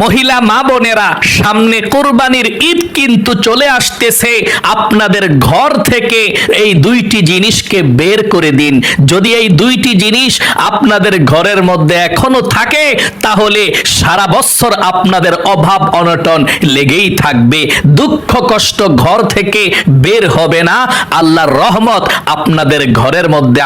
মহিলা মা বোনেরা, সামনে কোরবানির ঈদ কিন্তু চলে আসতেছে। আপনাদের ঘর থেকে এই দুইটি জিনিসকে বের করে দিন। যদি এই দুইটি জিনিস আপনাদের ঘরের মধ্যে এখনও থাকে, তাহলে সারা বছর আপনাদের অভাব অনটন লেগেই থাকবে। দুঃখ কষ্ট ঘর থেকে বের হবে না। আল্লাহর রহমত আপনাদের ঘরের মধ্যে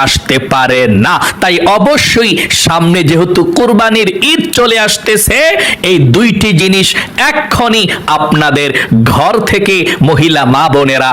আসতে পারে না। তাই অবশ্যই সামনে যেহেতু কোরবানির ঈদ চলে আসতেছে, এই দুইটি জিনিস এক্ষণি আপনাদের ঘর থেকে মহিলা মা বোনেরা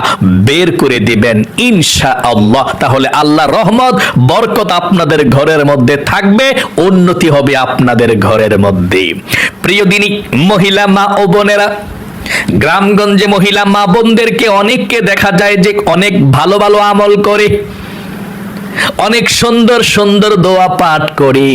বের করে দিবেন ইনশা আল্লাহ তাহলে আল্লাহ রহমত, বরকত আপনাদের ঘরের মধ্যে থাকবে, উন্নতি হবে আপনাদের ঘরের মধ্যে। প্রিয় দিনী, মহিলা মা ও বোনেরা, গ্রামগঞ্জে মহিলা মা বোনদেরকে অনেককে দেখা যায় যে অনেক ভালো ভালো আমল করে, অনেক সুন্দর সুন্দর দোয়া পাঠ করে।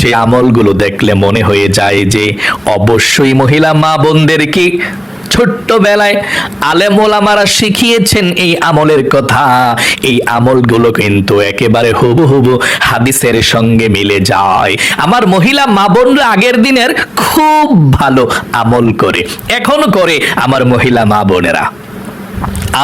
সে আমলগুলো দেখলে মনে হয়ে যায় যে অবশ্যই মহিলা মা বোনদেরকে ছোট্টবেলায় আলেম ওলামারা শিখিয়েছেন এই আমলের কথা? এই আমলগুলো কিন্তু একেবারে হুবু হুবু হাদিসের সঙ্গে মিলে যায়। আমার মহিলা মা বোনরা আগের দিনের খুব ভালো আমল করে, এখনও করে আমার মহিলা মা বোনেরা।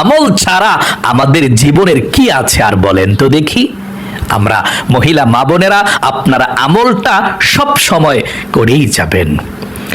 আমল ছাড়া আমাদের জীবনের কি আছে আর বলেন তো দেখি। আমরা মহিলা মা বোনেরা আপনারা আমলটা সব সময় করেই যাবেন।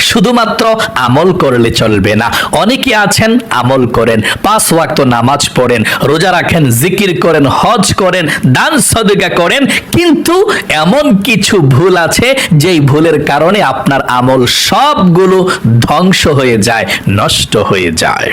শুধুমাত্র আমল করলে চলবে না। অনেকে আছেন, আমল করেন, পাঁচ ওয়াক্ত নামাজ পড়েন, রোজা রাখেন, জিকির করেন, হজ করেন, দান সদকা করেন, কিন্তু এমন কিছু ভুল আছে, যেই ভুলের কারণে আপনার আমল সবগুলো ধ্বংস হয়ে যায়, নষ্ট হয়ে যায়।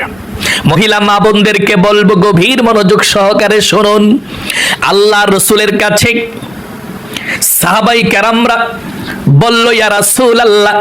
মহিলা মা বোনদেরকে বলব, গভীর মনোযোগ সহকারে শুনুন। আল্লাহ রসুলের কাছে সাহাবাই কারামরা বলল, ইয়া রাসূল আল্লাহ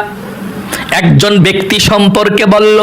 একজন ব্যক্তি সম্পর্কে বলল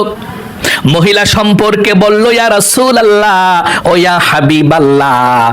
মহিলা সম্পর্কে বলল ইয়া রাসূল আল্লাহ ও ইয়া হাবিব আল্লাহ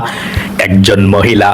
একজন মহিলা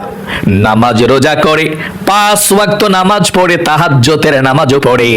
নামাজ রোজা করে, পাঁচ ওয়াক্ত নামাজ পড়ে তাহাজ্জতের নামাজও পড়ে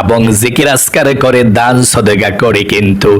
এবং জিকির আসকার করে, দান সদেগা করে। কিন্তু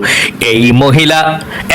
এই মহিলা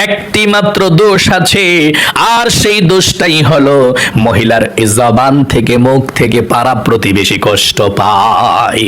একটি মাত্র দোষ আছে, আর সেই দোষটাই হলো মহিলার জবান থেকে, মুখ থেকে পাড়া প্রতিবেশী কষ্ট পায়।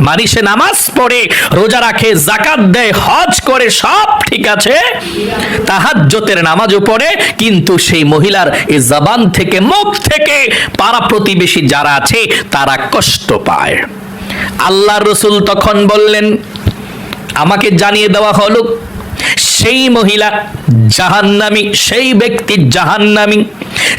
মানে সে নামাজ পড়ে, রোজা রাখে জাকাত দেয়, হজ করে, সব ঠিক আছে তাহাজ্জতের নামাজও পড়ে, কিন্তু সেই মহিলার এই জবান থেকে, মুখ থেকে পাড়া প্রতিবেশী যারা আছে, তারা কষ্ট পায়। আল্লাহ রসুল তখন বললেন, আমাকে জানিয়ে দেওয়া হলো, সেই মহিলা জাহান্নামী, সেই ব্যক্তি জাহান্নামী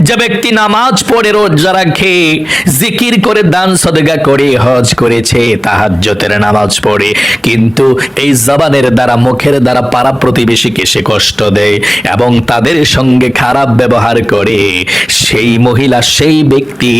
যে ব্যক্তি নামাজ পড়ে, রোজা রাখে, জিকির করে, দান সদগা করে, হজ করেছে তাহাজ্জতের নামাজ পড়ে। কিন্তু এই জবানের দ্বারা, মুখের দ্বারা পাড়া প্রতিবেশীকে সে কষ্ট দেয় এবং তাদের সঙ্গে খারাপ ব্যবহার করে। সেই মহিলা, সেই ব্যক্তি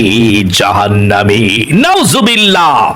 নাউজুবিল্লাহ।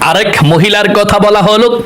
আরেক মহিলার কথা বলা হলো,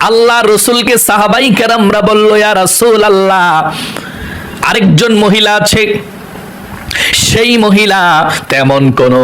আল্লাহ রসুলকে সাহাবাই কেরামরা বলল, ইয়া রাসূল আল্লাহ আরেকজন মহিলা আছে সেই মহিলা তেমন কোনো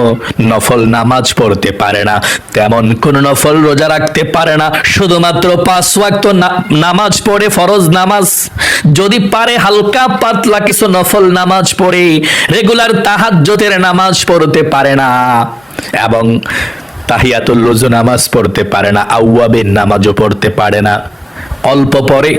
নফল নামাজ পড়তে পারে না, তেমন কোনো নফল রোজা রাখতে পারে না, শুধুমাত্র পাঁচ ওয়াক্ত নামাজ পড়ে ফরজ নামাজ। যদি পারে হালকা পাতলা কিছু নফল নামাজ পড়ে রেগুলার তাহাজ্জতের নামাজ পড়তে পারে না এবং তাহিয়াতুল লুজু নামাজ পড়তে পারে না, আউয়াবের নামাজও পড়তে পারে না। অল্প পরে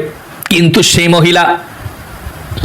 কিন্তু সেই মহিলা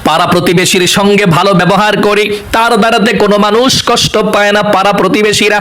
পাড়া প্রতিবেশীর সঙ্গে ভালো ব্যবহার করে তার দ্বারাতে কোনো মানুষ কষ্ট পায় না পাড়া প্রতিবেশীরা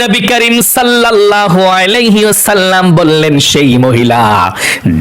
নবী করিম সাল্লাল্লাহু আলাইহি ওয়াসাল্লাম বললেন, সেই মহিলা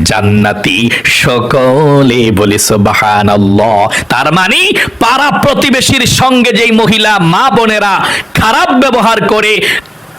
জান্নাতি সকলে বলে সুবহানাল্লাহ। তার মানে পাড়া প্রতিবেশীর সঙ্গে যেই মহিলা মা বোনেরা খারাপ ব্যবহার করে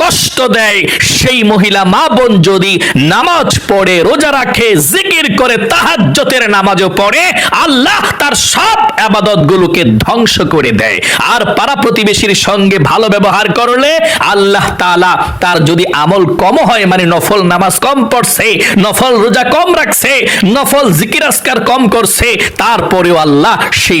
কষ্ট দেয়, সেই মহিলা মা বোন যদি নামাজ পড়ে, রোজা রাখে, জিকির করে তাহাজ্জতের নামাজও পড়ে, আল্লাহ তার সব আবাদত গুলোকে ধ্বংস করে দেয়। আর পাড়া প্রতিবেশীর সঙ্গে ভালো ব্যবহার করলে আল্লাহ তাআলা তার যদি আমল কম হয় মানে নফল নামাজ কম পড়ছে, নফল রোজা কম রাখছে, নফল জিকির আসকার কম করছে, তারপরেও আল্লাহ সেই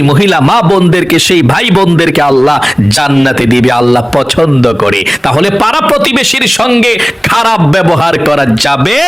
মহিলা মা বোনদেরকে, সেই ভাই বোনদেরকে আল্লাহ জান্নাতে দিবে, আল্লাহ পছন্দ করে। তাহলে পাড়া প্রতিবেশীর সঙ্গে খারাপ ব্যবহার করা যাবে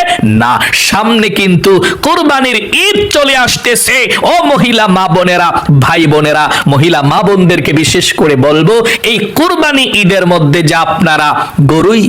না। সামনে কিন্তু কোরবানির ঈদ চলে আসতেছে। ও মহিলা মা বোনেরা, ভাই বোনেরা, মহিলা মা বোনদেরকে বিশেষ করে বলব, এই কুরবানি ঈদের মধ্যে যে আপনারা গরুই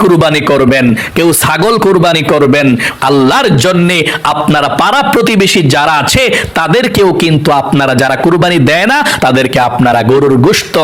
কুরবানি করবেন, কেউ ছাগল কুরবানি করবেন, আল্লাহর জন্যে আপনারা পাড়া প্রতিবেশী যারা আছে, তাদেরকেও কিন্তু আপনারা যারা কুরবানি দেয় না, তাদেরকে আপনারা গরুর গোশত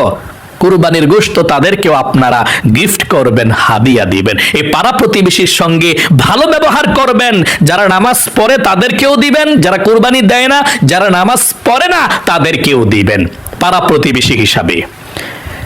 কুরবানির গোশত তাদেরকেও আপনারা গিফট করবেন, হাদিয়া দিবেন। এই পাড়া প্রতিবেশীর সঙ্গে ভালো ব্যবহার করবেন। যারা নামাজ পড়ে তাদেরকেও দিবেন, যারা কুরবানি দেয় না, যারা নামাজ পড়ে না তাদেরকেও দিবেন। পাড়া প্রতিবেশী হিসাবে।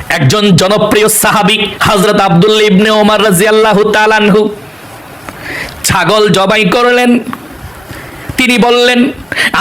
একজন জনপ্রিয় সাহাবি, হযরত আব্দুল্লাহ ইবনে ওমর রাদিয়াল্লাহু তাআলা আনহু, ছাগল জবাই করলেন তিনি বললেন,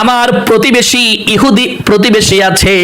আমার প্রতিবেশী ইহুদি প্রতিবেশী আছে,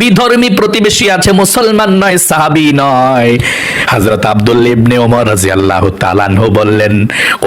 বিধর্মী প্রতিবেশী আছে, মুসলমান নয়, সাহাবি নয়। হযরত আব্দুল্লাহ ইবনে ওমর রাদিয়াল্লাহু তাআলা আনহু বললেন,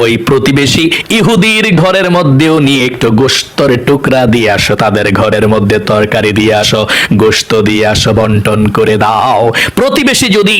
ওই প্রতিবেশী ইহুদির ঘরের মধ্যেও নিয়ে একটু গোশতের টুকরা দিয়ে আসো, তাদের ঘরের মধ্যে তরকারি দিয়ে আসো, গোশত দিয়ে আসো, বন্টন করে দাও। প্রতিবেশী যদি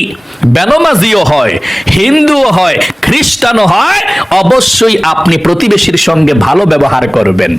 বেনমাজিও হয়, হিন্দুও হয়, খ্রিস্টানও হয়, অবশ্যই আপনি প্রতিবেশীর সঙ্গে ভালো ব্যবহার করবেন।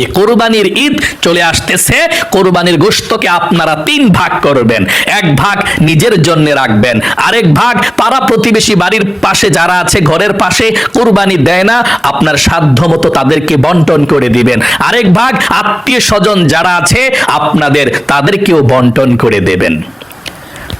এই কোরবানির ঈদ চলে আসতেছে, কোরবানির গোশতকে আপনারা তিন ভাগ করবেন। এক ভাগ নিজের জন্য রাখবেন, আরেক ভাগ পাড়া প্রতিবেশী বাড়ির পাশে যারা আছে ঘরের পাশে কোরবানি দেয় না, আপনার সাধ্য মতো তাদেরকে বন্টন করে দিবেন। আরেক ভাগ আত্মীয় স্বজন যারা আছে, আপনাদের তাদেরকেও বন্টন করে দেবেন।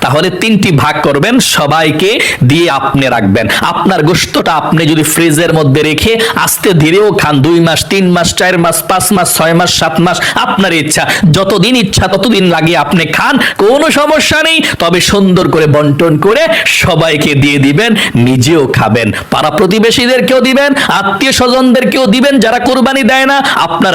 তাহলে তিনটি ভাগ করবেন, সবাইকে দিয়ে আপনি রাখবেন। আপনার গোশতটা আপনি যদি ফ্রিজের মধ্যে রেখে আস্তে ধীরেও খান, দুই মাস, তিন মাস, চার মাস, পাঁচ মাস, ছয় মাস, সাত মাস, আপনার ইচ্ছা। যতদিন ইচ্ছা ততদিন লাগে আপনি খান, কোনো সমস্যা নেই। তবে সুন্দর করে বন্টন করে সবাইকে দিয়ে দিবেন, নিজেও খাবেন। পাড়া প্রতিবেশীদেরকেও দিবেন, আত্মীয় স্বজনদেরকেও দিবেন, যারা কোরবানি দেয় না, আপনার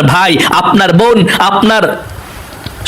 ভাই, আপনার বোন, আপনার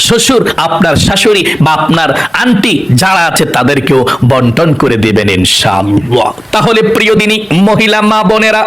শ্বশুর, আপনার শাশুড়ি বা আপনার আন্টি যারা আছে তাদেরকেও বন্টন করে দেবেন ইনশাআল্লাহ। তাহলে প্রিয় দিনী মহিলা মা বোনেরা,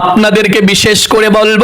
আপনাদেরকে বিশেষ করে বলব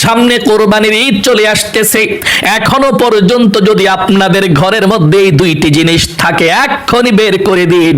সামনে কোরবানির ঈদ চলে আসতেছে। এখনও পর্যন্ত যদি আপনাদের ঘরের মধ্যে এই দুইটি জিনিস থাকে, এক্ষুনি বের করে দিন।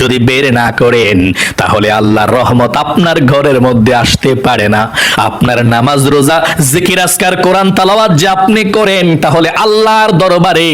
যদি বের না করেন, তাহলে আল্লাহর রহমত আপনার ঘরের মধ্যে আসতে পারে না। আপনার নামাজ রোজা, জিকির আসকার কোরআন, তালাওয়াত যে আপনি করেন, তাহলে আল্লাহর দরবারে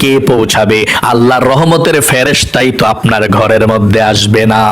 কে পৌঁছাবে? আল্লাহর রহমতের ফেরেশতাই তো আপনার ঘরের মধ্যে আসবে না।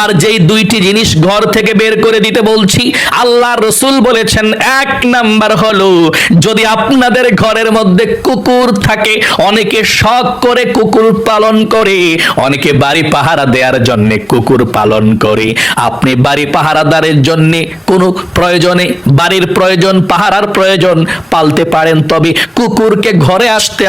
আর যেই দুইটি জিনিস ঘর থেকে বের করে দিতে বলছি আল্লাহ রসুল বলেছেন এক নাম্বার হলো, যদি আপনাদের ঘরের মধ্যে কুকুর থাকে, অনেকে শখ করে কুকুর পালন করে, অনেকে বাড়ি পাহারা দেওয়ার জন্য কুকুর পালন করে। আপনি বাড়ি পাহারাদারের জন্য কোনো প্রয়োজনে, বাড়ির প্রয়োজন, পাহারার প্রয়োজন পালতে পারেন, তবে কুকুরকে ঘরে আসতে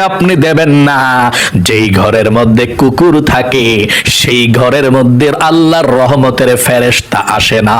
আপনি দেবেন না। যেই ঘরের মধ্যে কুকুর থাকে, সেই ঘরের মধ্যে আল্লাহর রহমতের ফেরেশতা আসে না।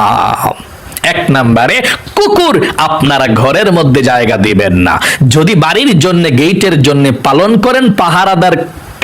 এক নাম্বারে, কুকুর আপনারা ঘরের মধ্যে জায়গা দিবেন না। যদি বাড়ির জন্য, গেইটের জন্য পালন করেন, পাহারাদার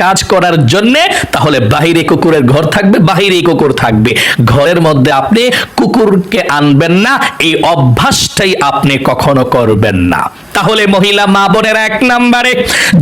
কাজ করার জন্য, তাহলে বাহিরে কুকুরের ঘর থাকবে বাহিরে কুকুর থাকবে। ঘরের মধ্যে আপনি কুকুরকে আনবেন না, এই অভ্যাসটাই আপনি কখনো করবেন না। তাহলে মহিলা মা বোনের এক নাম্বারে,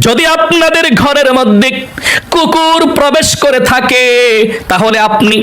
যদি আপনাদের ঘরের মধ্যে কুকুর প্রবেশ করে থাকে, তাহলে আপনি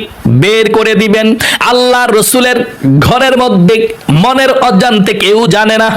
বের করে দিবেন। আল্লাহ রসুলের ঘরের মধ্যে মনের অজান্তে কেউ জানে না।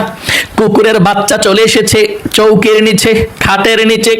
কুকুরের বাচ্চা চলে এসেছে, চৌকের নিচে, খাটের নিচে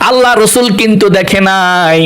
আল্লাহ রসুল কিন্তু দেখে নাই।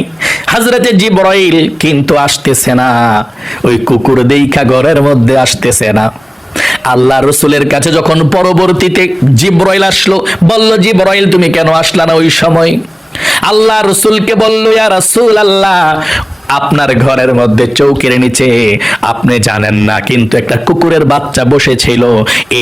হাজরতে জিব্রাইল কিন্তু আসতেছে না। ওই কুকুর দেইখা ঘরের মধ্যে আসতেছে না। আল্লাহ রসুলের কাছে যখন পরবর্তীতে জিব্রাইল আসলো, বলল, জিব্রাইল, তুমি কেন আসলা না ওই সময়? আল্লাহ রসুলকে বলল, ইয়া রাসূল আল্লাহ আপনার ঘরের মধ্যে চৌকের নিচে। আপনি জানেন না, কিন্তু একটা কুকুরের বাচ্চা বসেছিল।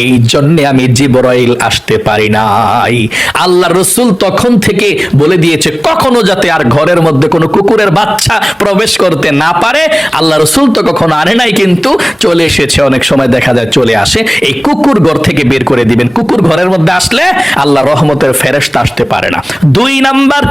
এই জন্য আমি জিবরাইল আসতে পারি নাই। আল্লাহ রসুল তখন থেকে বলে দিয়েছে, কখনো যাতে আর ঘরের মধ্যে কোনো কুকুরের বাচ্চা প্রবেশ করতে না পারে? আল্লাহ রসুল তো কখনো আনে নাই, কিন্তু চলে এসেছে। অনেক সময় দেখা যায় চলে আসে। এই কুকুর ঘর থেকে বের করে দিবেন। কুকুর ঘরের মধ্যে আসলে আল্লাহ রহমতের ফেরেশতা আসতে পারে না। দুই নাম্বার,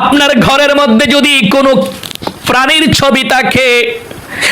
আপনার ঘরের মধ্যে যদি কোনো প্রাণীর ছবি থাকে,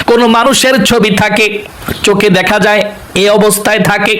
কোনো মানুষের ছবি থাকে, চোখে দেখা যায়, এ অবস্থায় থাকে।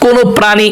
কোনো প্রাণী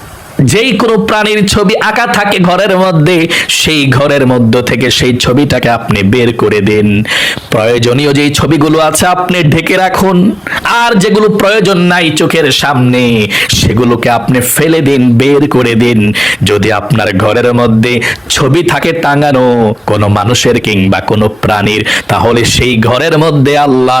যেই কোনো প্রাণীর ছবি আঁকা থাকে ঘরের মধ্যে, সেই ঘরের মধ্য থেকে সেই ছবিটাকে আপনি বের করে দিন। প্রয়োজনীয় যেই ছবিগুলো আছে আপনি ঢেকে রাখুন। আর যেগুলো প্রয়োজন নাই চোখের সামনে, সেগুলোকে আপনি ফেলে দিন, বের করে দিন। যদি আপনার ঘরের মধ্যে ছবি থাকে টাঙানো কোনো মানুষের কিংবা কোনো প্রাণীর, তাহলে সেই ঘরের মধ্যে আল্লাহ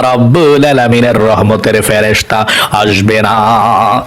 রাব্বুল আলামিনের রহমতের ফেরেশতা আসবে না।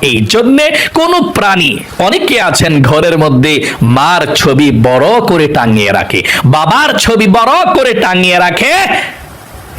এই জন্যে কোনো প্রাণী, অনেকে আছেন ঘরের মধ্যে, মার ছবি বড় করে টাঙিয়ে রাখে। বাবার ছবি বড় করে টাঙিয়ে রাখে।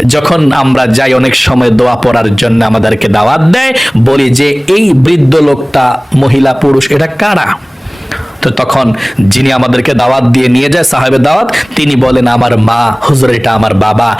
যখন আমরা যাই, অনেক সময় দোয়া পড়ার জন্য আমাদেরকে দাওয়াত দেয়। বলি যে, এই বৃদ্ধ লোকটা মহিলা পুরুষ, এটা কারা? তো তখন যিনি আমাদেরকে দাওয়াত দিয়ে নিয়ে যায় সাহেবের দাওয়াত, তিনি বলেন, আমার মা, হুজুর, এটা আমার বাবা।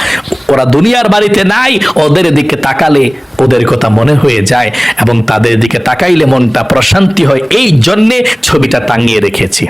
ওরা দুনিয়ার বাড়িতে নাই, ওদের দিকে তাকালে ওদের কথা মনে হয়ে যায় এবং তাদের দিকে তাকাইলে মনটা প্রশান্তি হয়। এই জন্যে ছবিটা টাঙিয়ে রেখেছি।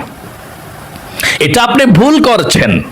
এটা আপনি ভুল করছেন।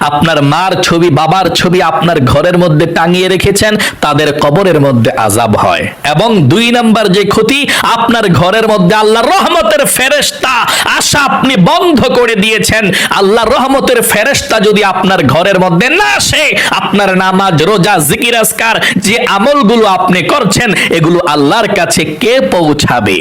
আপনার মার ছবি, বাবার ছবি আপনার ঘরের মধ্যে টাঙিয়ে রেখেছেন, তাদের কবরের মধ্যে আজাব হয়। এবং দুই নাম্বার যে ক্ষতি, আপনার ঘরের মধ্যে আল্লাহ রহমতের ফেরেস্তা আশা আপনি বন্ধ করে দিয়েছেন। আল্লাহ রহমতের ফেরেস্তা যদি আপনার ঘরের মধ্যে না আসে, আপনার নামাজ, রোজা, জিকির আসকার যে আমলগুলো আপনি করছেন, এগুলো আল্লাহর কাছে কে পৌঁছাবে?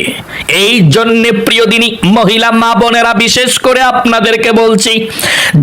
এই জন্যে প্রিয় দিনী মহিলা মা বোনেরা, বিশেষ করে আপনাদেরকে বলছি,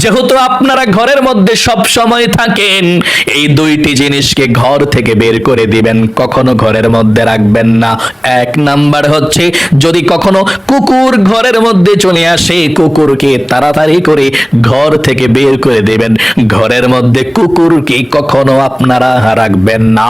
যেহেতু আপনারা ঘরের মধ্যে সব সময় থাকেন। এই দুইটি জিনিসকে ঘর থেকে বের করে দিবেন, কখনো ঘরের মধ্যে রাখবেন না। এক নাম্বার হচ্ছে, যদি কখনো কুকুর ঘরের মধ্যে চলে আসে, কুকুরকে তাড়াতাড়ি করে ঘর থেকে বের করে দেবেন। ঘরের মধ্যে কুকুরকে কখনো আপনারা রাখবেন না।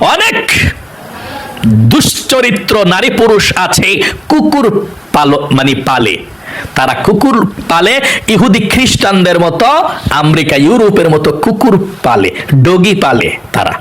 অনেক দুশ্চরিত্র নারী পুরুষ আছে, কুকুর পালো মানে পালে। তারা কুকুর পালে, ইহুদি খ্রিস্টানদের মতো, আমেরিকা, ইউরোপের মতো কুকুর পালে, ডগি পালে তারা।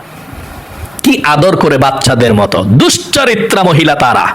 কি আদর করে বাচ্চাদের মতো, দুশ্চরিত্রা মহিলা তারা।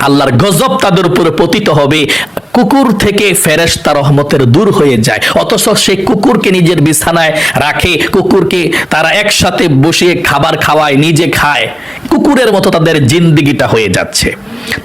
আল্লাহর গজব তাদের উপরে পতিত হবে। কুকুর থেকে ফেরেশতা রহমতের দূর হয়ে যায়। অথচ সে কুকুরকে নিজের বিছানায় রাখে, কুকুরকে তারা একসাথে বসিয়ে খাবার খাওয়ায়, নিজে খায়। কুকুরের মতো তাদের জিন্দিগিটা হয়ে যাচ্ছে।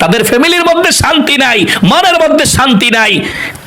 তাদের ফ্যামিলির মধ্যে শান্তি নাই, মনের মধ্যে শান্তি নাই।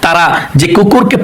তারা যে কুকুরকে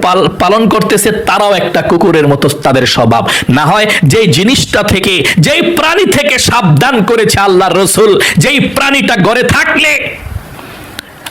পালন করতেছে, তারাও একটা কুকুরের মতো তাদের স্বভাব। না হয় যেই জিনিসটা থেকে, যেই প্রাণী থেকে সাবধান করেছে আল্লাহ রসুল, যেই প্রাণীটা গড়ে থাকলে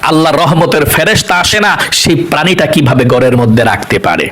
আল্লাহ রহমতের ফেরেস্তা আসে না সেই প্রাণীটা কীভাবে গড়ের মধ্যে রাখতে পারে?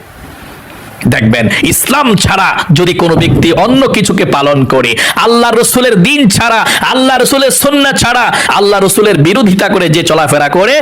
দেখবেন, ইসলাম ছাড়া যদি কোনো ব্যক্তি অন্য কিছুকে পালন করে, আল্লাহ রসুলের দিন ছাড়া, আল্লাহ রসুলের সন্না ছাড়া, আল্লাহ রসুলের বিরোধিতা করে যে চলাফেরা করে,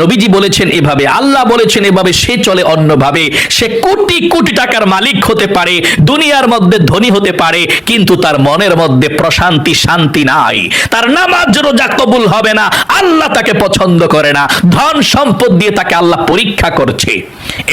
নবীজি বলেছেন এভাবে, আল্লাহ বলেছেন এভাবে সে চলে অন্যভাবে। সে কোটি কোটি টাকার মালিক হতে পারে, দুনিয়ার মধ্যে ধনী হতে পারে, কিন্তু তার মনের মধ্যে প্রশান্তি, শান্তি নাই। তার নামাজ রোজা কবুল হবে না, আল্লাহ তাকে পছন্দ করে না, ধন সম্পদ দিয়ে তাকে আল্লাহ পরীক্ষা করছে।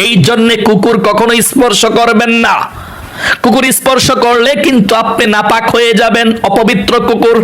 এই জন্যে কুকুর কখনো স্পর্শ করবেন না। কুকুর স্পর্শ করলে কিন্তু আপনি নাপাক হয়ে যাবেন, অপবিত্র কুকুর।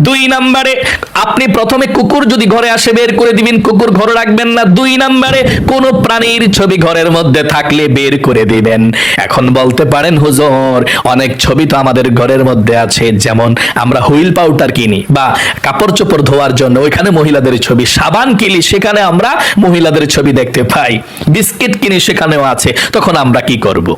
দুই নাম্বারে আপনি প্রথমে কুকুর যদি ঘরে আসে বের করে দিবেন, কুকুর ঘরে রাখবেন না। দুই নাম্বারে কোন প্রাণীর ছবি ঘরের মধ্যে থাকলে বের করে দিবেন। এখন বলতে পারেন, হুজুর, অনেক ছবি তো আমাদের ঘরের মধ্যে আছে। যেমন আমরা হুইল পাউডার কিনি বা কাপড় চোপড় ধোয়ার জন্য ওইখানে মহিলাদের ছবি, সাবান কিনি, সেখানে আমরা মহিলাদের ছবি দেখতে পাই। বিস্কিট কিনি, সেখানেও আছে। তখন আমরা কি করব?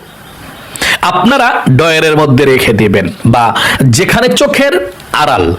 আপনারা ডয়ারের মধ্যে রেখে দিবেন বা যেখানে চোখের আড়াল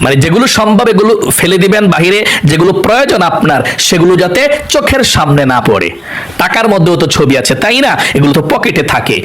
মানে যেগুলো সম্ভব এগুলো ফেলে দিবেন বাহিরে, যেগুলো প্রয়োজন আপনার, সেগুলো যাতে চোখের সামনে না পড়ে। টাকার মধ্যেও তো ছবি আছে, তাই না? এগুলো তো পকেটে থাকে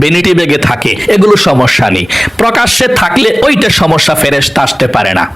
বেনিটি ব্যাগে থাকে, এগুলো সমস্যা নেই। প্রকাশ্যে থাকলে ওইটা সমস্যা ফেরেস্তা আসতে পারে না।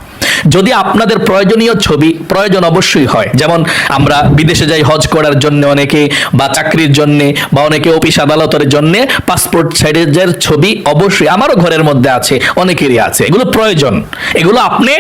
যদি আপনাদের প্রয়োজনীয় ছবি, প্রয়োজন অবশ্যই হয়। যেমন আমরা বিদেশে যাই হজ করার জন্য অনেকে, বা চাকরির জন্য, বা অনেকে অফিস আদালতের জন্য পাসপোর্ট সাইজের ছবি অবশ্যই আমারও ঘরের মধ্যে আছে, অনেকেরই আছে। এগুলো প্রয়োজন। এগুলো আপনি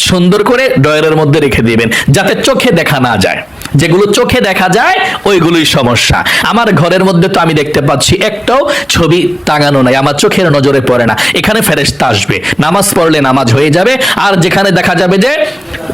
সুন্দর করে ডয়ারের মধ্যে রেখে দিবেন যাতে চোখে দেখা না যায়। যেগুলো চোখে দেখা যায়, ওইগুলোই সমস্যা। আমার ঘরের মধ্যে তো আমি দেখতে পাচ্ছি, একটাও ছবি টাঙানো নাই, আমার চোখের নজরে পড়ে না। এখানে ফেরেশতা আসবে। নামাজ পড়লে নামাজ হয়ে যাবে, আর যেখানে দেখা যাবে যে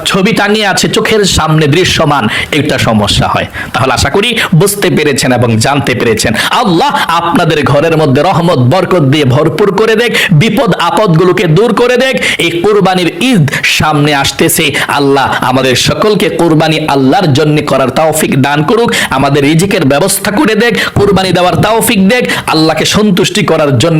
ছবি টাঙিয়ে আছে, চোখের সামনে দৃশ্যমান একটা সমস্যা হয়। তাহলে আশা করি বুঝতে পেরেছেন এবং জানতে পেরেছেন। আল্লাহ আপনাদের ঘরের মধ্যে রহমত, বরকত দিয়ে ভরপুর করে দেখ, বিপদ, আপদগুলোকে দূর করে দেখ। এই কোরবানির ঈদ সামনে আসতেছে। আল্লাহ আমাদের সকলকে কোরবানি আল্লাহর জন্য করার তৌফিক দান করুক, আমাদের রিজিকের ব্যবস্থা করে দেখ, কোরবানি দেওয়ার তৌফিক দেখ, আল্লাহকে সন্তুষ্টি করার জন্য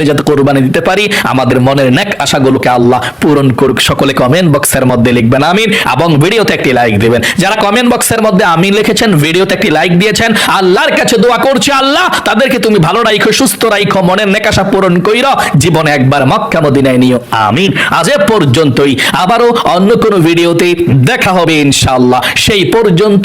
যাতে কোরবানি দিতে পারি, আমাদের মনের নেক আশাগুলোকে আল্লাহ পূরণ করুক। সকলে কমেন্ট বক্সের মধ্যে লিখবেন, আমিন। এবং ভিডিওতে একটি লাইক দিবেন। যারা কমেন্ট বক্সের মধ্যে আমিন লিখেছেন, ভিডিওতে একটি লাইক দিয়েছেন, আল্লাহর কাছে দোয়া করছি আল্লাহ, তাদেরকে তুমি ভালো রাখো সুস্থ রাখো মনের নেকাশা পূরণ কইর, জীবনে একবার মক্কা মদিনায় নিও, আমিন। আজ পর্যন্তই, আবারও অন্য কোনো ভিডিওতে দেখা হবে ইনশাআল্লাহ। সেই পর্যন্ত